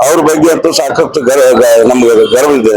ಅವ್ರ. ಬಗ್ಗೆ? ಅಂತೂ ಸಾಕಷ್ಟು ನಮ್ಗೆ ಗರ್ವ ಇದೆ.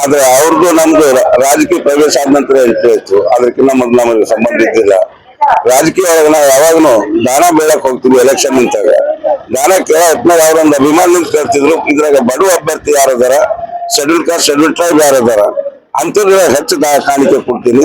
ಆದ್ರೆ ಅವ್ರದ್ದು ನಮ್ದು ರಾಜಕೀಯ ಪ್ರವೇಶ ಆದ ನಂತರ ಹೇಳ್ತಿತ್ತು ಆಯ್ತು ಅದಕ್ಕಿಂತ ಮೊದಲು ನಮಗೆ ಸಂಬಂಧ ಇದ್ದಿಲ್ಲ. ರಾಜಕೀಯ ಒಳಗೆ ನಾವು ಯಾವಾಗನು ದಾನ ಬೇಡಕ್ ಹೋಗ್ತೀವಿ ಎಲೆಕ್ಷನ್ ನಿಂತಾಗ ದಾನ ಕೇಳ ಹೊತ್ನಾಗ ಅವ್ರೊಂದು ಅಭಿಮಾನ ಕೇಳ್ತಿದ್ರು. ಇದ್ರಾಗ ಬಡವ ಅಭ್ಯರ್ಥಿ ಯಾರದಾರ? ಶೆಡ್ಯೂಲ್ ಕಾಸ್ಟ್ ಶೆಡ್ಯೂಲ್ ಟ್ರೈಬ್ ಯಾರದಾರ? ಅಂತಂದ್ರೆ ಹೆಚ್ಚು ಕಾಣಿಕೆ ಕೊಡ್ತೀನಿ.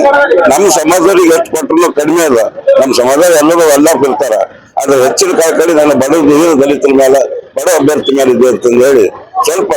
ನಮ್ಮ ಸಮಾಜದವ್ರಿಗೆ ಎಷ್ಟು ಕೊಟ್ಟರು ಕಡಿಮೆ ಅದ ನಮ್ಮ ಸಮಾಜದಲ್ಲಿ ಎಲ್ಲರೂ ಎಲ್ಲ ಇರ್ತಾರ. ಅದ್ರ ಹೆಚ್ಚಿನ ಕಾಲ ಕಡೆ ನನ್ನ ಬಡ ದಲಿತರ ಮೇಲೆ ಬಡ ಅಭ್ಯರ್ಥಿ ಮೇಲೆ ಇದೆ ಅಂತಂದು ಹೇಳಿ ಸ್ವಲ್ಪ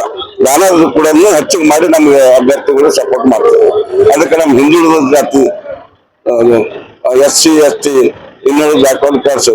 ದಾನದ ಕೂಡ ಹೆಚ್ಚಿಗೆ ಮಾಡಿ ನಮ್ಗೆ ಅಭ್ಯರ್ಥಿಗಳು ಸಪೋರ್ಟ್ ಮಾಡ್ತಾರೆ. ಅದಕ್ಕೆ ನಮ್ಮ ಹಿಂದುಳಿದ ಜಾತಿ ಎಸ್ ಸಿ, ಎಸ್ ಟಿ ಇನ್ನೂರು ಜಾಕೋಲ್ಕರ್ಸ್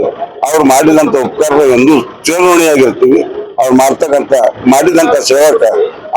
ಅವ್ರು ಮಾಡಿದಂತ ಉಪಕಾರ ಎಂದು ಚುನಾವಣೆಯಾಗಿರ್ತೀವಿ ಅವ್ರು ಮಾಡ್ತಕ್ಕಂಥ, ಮಾಡಿದಂತ ಸೇವಕ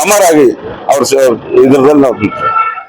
ಅಮರಾಗಿ ಅವ್ರ ಸೇ ಇದ್ರದಲ್ಲಿ ನಾವು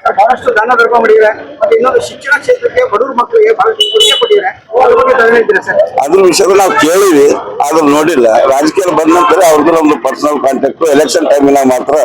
ಬಹಳಷ್ಟು ದಾನ ಧರ್ಮ ಮಾಡಿದ್ರೆ ಮತ್ತೆ ಇನ್ನೊಂದು ಶಿಕ್ಷಣ ಕ್ಷೇತ್ರಕ್ಕೆ ಬಡವ್ರ ಮಕ್ಕಳಿಗೆ ಬಹಳಷ್ಟು ಕೊಡುಗೆ ಕೊಟ್ಟಿದ್ದಾರೆ ಅದ್ರ ಬಗ್ಗೆ ತಾವೇನ್ ಹೇಳ್ತೀರಾ ಸರ್ ಅದ್ರ ವಿಷಯದಲ್ಲಿ ನಾವು ಕೇಳಿವಿ ಆದ್ರೂ ನೋಡಿಲ್ಲ ರಾಜಕೀಯ ಬಂದ ನಂತರ ಅವ್ರದ್ದು ನಮ್ದು ಪರ್ಸನಲ್ ಕಾಂಟ್ಯಾಕ್ಟ್ ಎಲೆಕ್ಷನ್ ಟೈಮಿನಾಗ ಮಾತ್ರ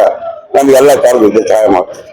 ನಮ್ಗೆಲ್ಲ ಕರೆದಿದ್ದೆ ಸಹಾಯ ಮಾಡ್ತಾರೆ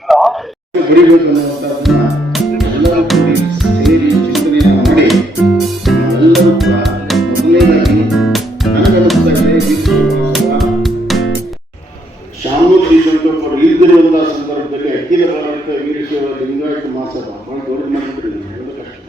ಲಿಂಗಾಯತ ಮಹಾಸಭಾ ಭಾಳ ದೊಡ್ಡ ಮಾಡಿಬಿಟ್ರಿ ಹೇಳೋದು ಕಷ್ಟ.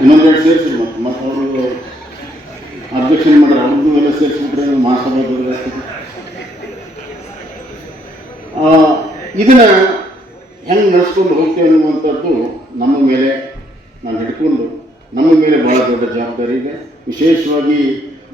ಇನ್ನೊಂದೆರಡು ಸೇರಿಸಿ ಮತ್ತೆ ಮತ್ತೆ ಅವರು ಅಧ್ಯಕ್ಷನ ಮಾಡ್ರೆ ಅವ್ರದ್ದು ಎಲ್ಲ ಸೇರಿಸ್ಬಿಟ್ರೆ ಮಹಾಸಭಾ ದೊಡ್ಡದಾಗ್ತದೆ ಇದನ್ನ ಹೆಂಗೆ ನಡೆಸ್ಕೊಂಡು ಹೋಗ್ತೇವೆ ಅನ್ನುವಂಥದ್ದು ನಮ್ಮ ಮೇಲೆ ನಾನು ಹಿಡ್ಕೊಂಡು, ನಮ್ಮ ಮೇಲೆ ಭಾಳ ದೊಡ್ಡ ಜವಾಬ್ದಾರಿ ಇದೆ. ವಿಶೇಷವಾಗಿ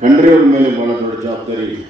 ಖಂಡ್ರೆಯವ್ರ ಮೇಲೆ ಭಾಳ ದೊಡ್ಡ ಜವಾಬ್ದಾರಿ ಇದೆ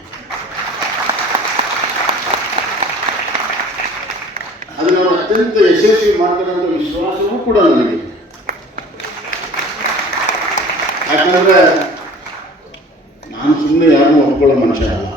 ಅದನ್ನು ಅವರು ಅತ್ಯಂತ ಯಶಸ್ವಿ ಅನ್ನೋ ವಿಶ್ವಾಸವೂ ಕೂಡ ನನಗೆ. ಯಾಕಂದ್ರೆ ನಾನು ಸುಮ್ಮನೆ ಯಾರನ್ನೂ ಒಪ್ಕೊಳ್ಳೋ ಮನುಷ್ಯ ಅಲ್ಲ.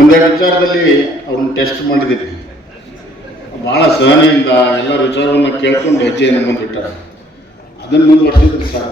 ಒಂದೆರಡು ವಿಚಾರದಲ್ಲಿ ಅವ್ರನ್ನ ಟೆಸ್ಟ್ ಮಾಡಿದ್ದೀನಿ. ಭಾಳ ಸಹನೆಯಿಂದ ಎಲ್ಲ ವಿಚಾರವನ್ನು ಕೇಳ್ಕೊಂಡು ಹೆಜ್ಜೆಯನ್ನು ಬಂದಿಟ್ಟಾರೆ ಅದನ್ನು ಮುಂದುವರೆಸಿದ್ರು ಸರ್.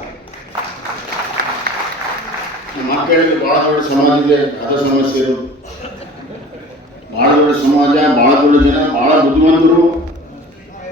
ನಮ್ಮ ಮಾತು ಹೇಳಿದ್ರೆ ಭಾಳ ದೊಡ್ಡ ಸಮಾಜ ಇದೆ ಅದ ಸಮಸ್ಯೆ ಭಾಳ ದೊಡ್ಡ ಸಮಾಜ ಭಾಳ ದೊಡ್ಡ ಜನ ಭಾಳ ಬುದ್ಧಿವಂತರು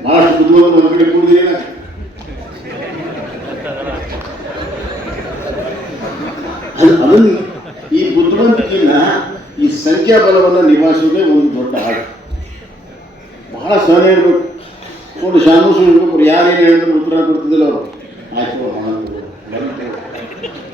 ಬಹಳಷ್ಟು ಬುದ್ಧಿವಂತರು ಒಂದು ಕಡೆ ಅದು- ಅದನ್ನು ಈ ಬುದ್ಧಿವಂತಿಕೆಯನ್ನ ಈ ಸಂಖ್ಯಾಬಲವನ್ನು ನಿಭಾಯಿಸೋದೇ ಒಂದು ದೊಡ್ಡ ಹಾಡು. ಬಹಳ ಸಹನೆ ಇರಬೇಕು ನೋಡಿ ಶಾನು ಇರ್ಬೇಕು ಯಾರೇನು ಹೇಳಿದ್ರು ಉತ್ತರ ಕೊಡ್ತಿದ್ದಿಲ್ಲ ಅವರು. ಆಯ್ತು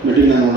ಮೀಟಿಂಗ್ ನಾನು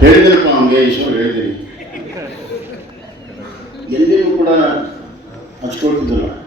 ಹೇಳಿದ್ರಪ್ಪ ಅವನಿಗೆ, ಈಶ್ವರ್ ಹೇಳಿದ್ದೀನಿ. ಎಲ್ಲಿಯೂ ಕೂಡ ಹಚ್ಕೊಳ್ತಿದ್ದಿಲ್ಲ